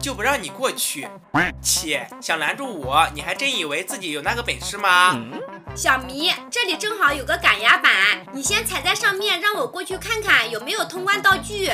就不让你过去。切，想拦住我，你还真以为自己有那个本事吗？小迷，这里正好有个赶鸭板，你先踩在上面，让我过去看看有没有通关道具。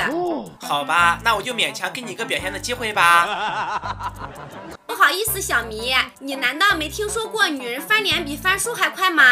好吧，那我就勉强给你一个表现的机会吧。不好意思，小迷，你难道没听说过女人翻脸比翻书还快吗？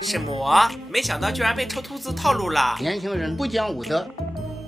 什么？没想到居然被臭兔子套路了。年轻人不讲武德。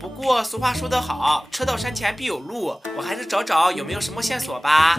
不过俗话说得好，车到山前必有路，我还是找找有没有什么线索吧。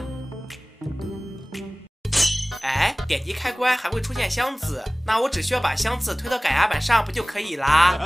哎，点击开关还会出现箱子，那我只需要把箱子推到改压板上不就可以啦？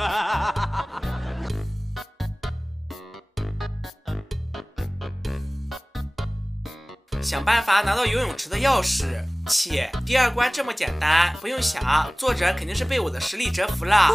想办法拿到游泳池的钥匙。切，第二关这么简单，不用想，作者肯定是被我的实力折服了。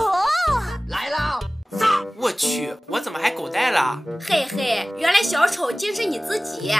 来了。我去，我怎么还狗带了？嘿嘿，原来小丑竟是你自己！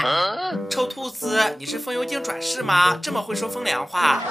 臭兔子，你是风油精转世吗？这么会说风凉话？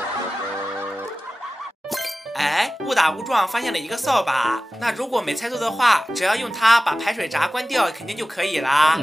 哎，误打误撞发现了一个扫把，那如果没猜错的话，只要用它把排水闸关掉，肯定就可以啦。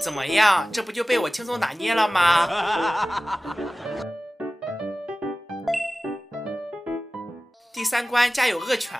怎么样，这不就被我轻松拿捏了吗？第三关，家有恶犬。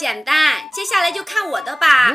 简单，接下来就看我的吧。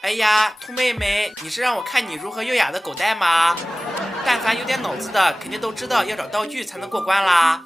哎呀，兔妹妹，你是让我看你如何优雅的狗带吗？但凡有点脑子的，肯定都知道要找道具才能过关啦。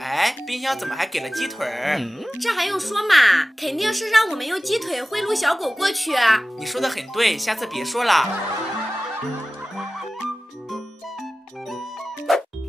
哎，冰箱怎么还给了鸡腿儿？这还用说嘛？肯定是让我们用鸡腿贿赂小狗过去。你说的很对，下次别说了。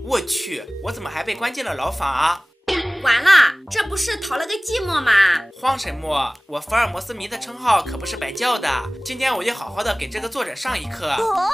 我去，我怎么还被关进了牢房？完了，这不是逃了个寂寞吗？慌什么？我福尔摩斯迷的称号可不是白叫的。今天我就好好的给这个作者上一课。哦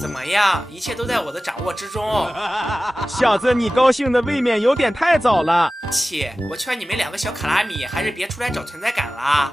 怎么样？一切都在我的掌握之中。小子，你高兴的未免有点太早了。切，我劝你们两个小卡拉米还是别出来找存在感了。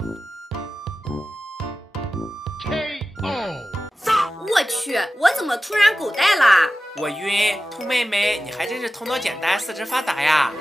我去，我怎么突然狗带了？我晕，兔妹妹，你还真是头脑简单，四肢发达呀！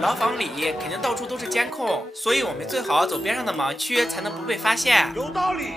牢房里肯定到处都是监控，所以我们最好走边上的盲区，才能不被发现。有道理。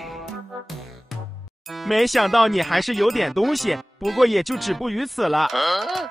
没想到你还是有点东西，不过也就止步于此了。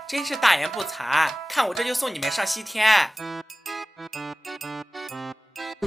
真是大言不惭，看我这就送你们上西天。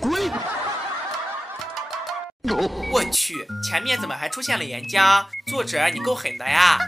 滚！我去，前面怎么还出现了岩浆？作者，你够狠的呀！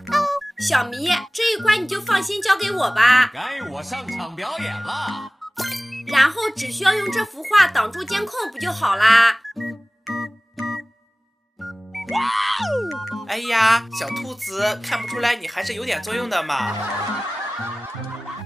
小迷，这一关你就放心交给我吧。该我上场表演了。然后只需要用这幅画挡住监控，不就好啦？哇哦！哎呀，小兔子，看不出来你还是有点作用的嘛。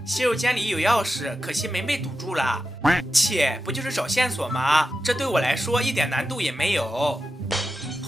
洗手间里有钥匙，可惜门被堵住了。切，不就是找线索吗？这对我来说一点难度也没有。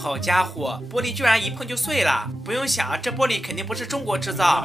好家伙，玻璃居然一碰就碎了！不用想，这玻璃肯定不是中国制造。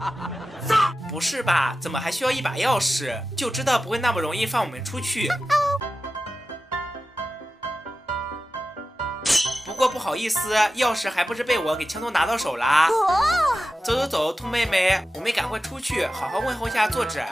不是吧？怎么还需要一把钥匙？就知道不会那么容易放我们出去。不过不好意思，钥匙还不是被我给轻松拿到手了。走走走，兔妹妹，我们赶快出去，好好问候一下作者。